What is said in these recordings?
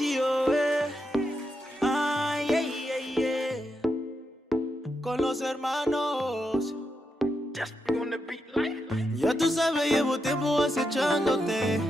Eh. Ay, ay. Con los hermanos. Ya tú sabes, llevo tiempo acechándote.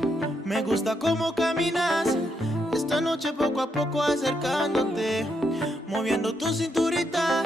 Me gusta cómo caminas. Esta noche poco a poco acercándote. Moviendo tu cinturita.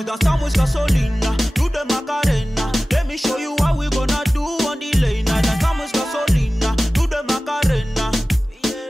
Fazer. Nós dançamos gasolina, tudo é Macarena. Let me show you what we gonna do on the lane. Nós dançamos gasolina, tudo é Macarena.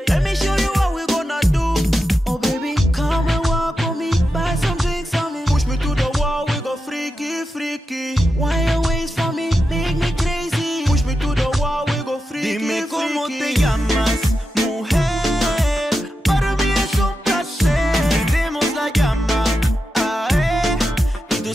Let me show you what we gonna do. Oh baby, come and walk with me. Buy some drinks on me. Push me to the wall, we go freaky, freaky. Why you waist for me? Make me crazy. Push me to the wall, we go freaky, Dime cómo te llamas,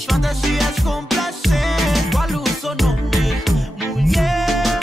fantasías con placer. ¿Cuál uso nombre, mujer?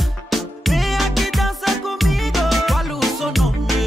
Ven aquí danza conmigo. ¿Cuál uso nombre,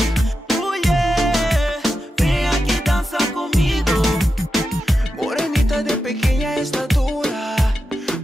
mujer? Ven aquí danza conmigo. Morenita de pequeña estatura,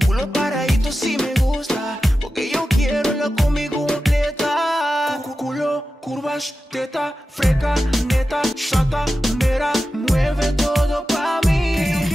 culo paradito si me gusta, porque yo quiero la conmigo completa. Cu- Culo, curvas, teta, freca, neta, chata, mera, mueve todo pa' mí.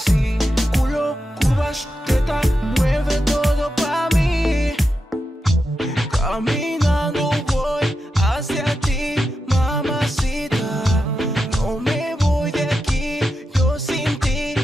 Así. Culo, curvas, teta, mueve todo pa' mí. Caminando voy hacia ti, mamacita. No me voy de aquí, yo sin ti.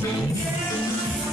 Thank